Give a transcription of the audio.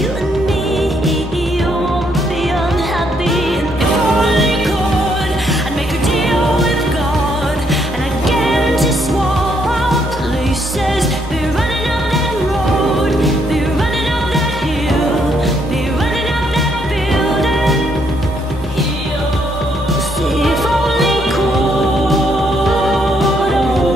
feeling